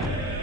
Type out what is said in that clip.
Yeah.